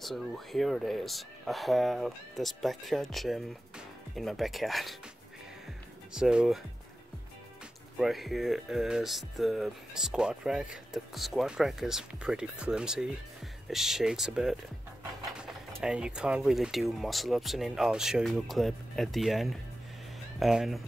So here it is. I have this backyard gym in my backyard. So right here is the squat rack. The squat rack is pretty flimsy. It shakes a bit. And you can't really do muscle ups in it. I'll show you a clip at the end. And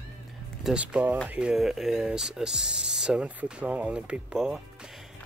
this bar here is a 7 foot long Olympic bar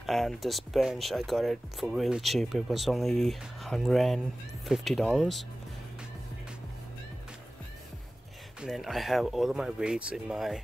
and this bench I got it for really cheap. It was only $150 and then I have all of my weights in my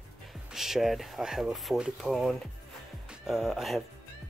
shed. I have a 40 pound uh, I have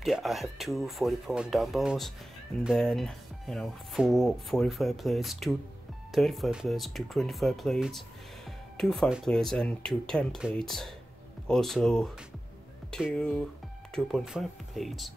yeah I have two 40 pound dumbbells. And then you know four 45 plates two 35 plates two 25 plates two 5 plates and two 10 plates. Also two 2.5 plates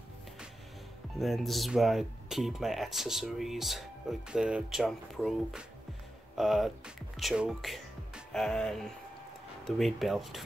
then this is where I keep my accessories like the jump rope uh, choke and the weight belt.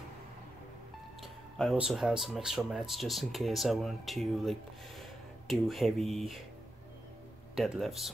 I also have some extra mats just in case I want to like do heavy deadlifts.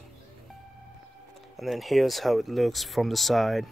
And then here's how it looks from the side.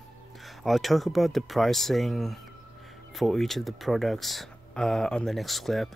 I'll talk about the pricing for each of the products uh, on the next clip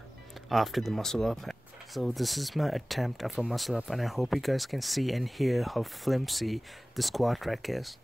after the muscle up so this is my attempt of a muscle up and I hope you guys can see and hear how flimsy the squat rack is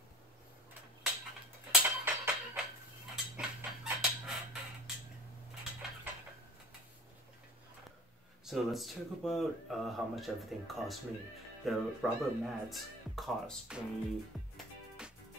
So let's talk about uh, how much everything cost me. The rubber mats cost me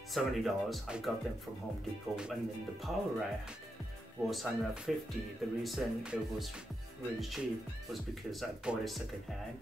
$70. I got them from Home Depot and then the power rack was 150 The reason it was really cheap was because I bought it second hand.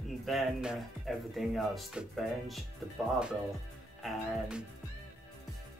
And then uh, everything else, the bench, the barbell, and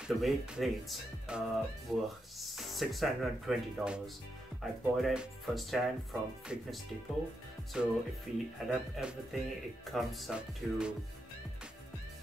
the weight plates uh, were $620. I bought it first hand from Fitness Depot. So if we add up everything, it comes up to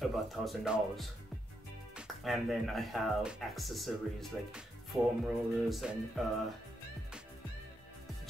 about thousand dollars. And then I have accessories like foam rollers and uh,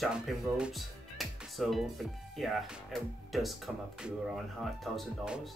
jumping ropes. So yeah, it does come up to around thousand dollars.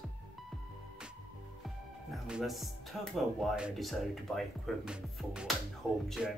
Now let's talk about why I decided to buy equipment for a home gym.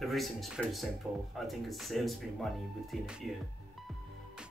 The reason is pretty simple. I think it saves me money within a year.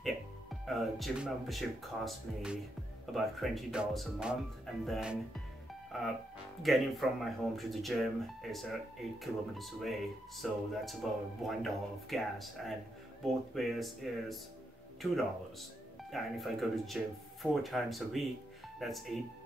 Yeah, a gym membership cost me about $20 a month and then uh, getting from my home to the gym is uh, 8 kilometers away so that's about $1 of gas and both ways is $2 and if I go to the gym four times a week that's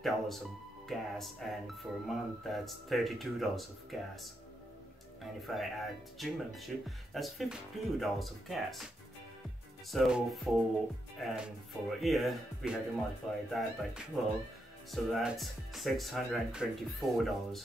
$8 of gas and for a month that's $32 of gas. And if I add gym membership that's $52 of gas. So for and for a year we have to multiply that by 12 so that's $624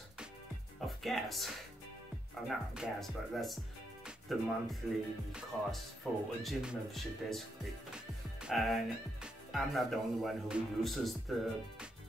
of gas. I'm oh, not gas, but that's the monthly cost for a gym membership basically. And I'm not the only one who uses the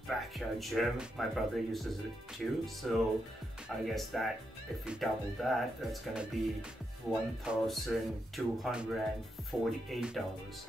backyard gym. My brother uses it too. So I guess that if you double that, that's gonna be $1,248.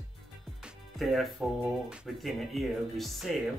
Therefore, within a year, we save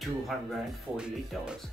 $248.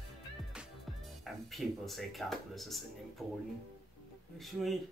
And people say calculus isn't important. Actually,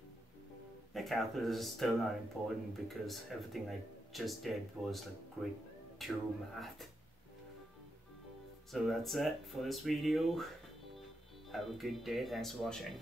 the calculus is still not important because everything I just did was like grade 2 math. So that's it for this video. Have a good day. Thanks for watching.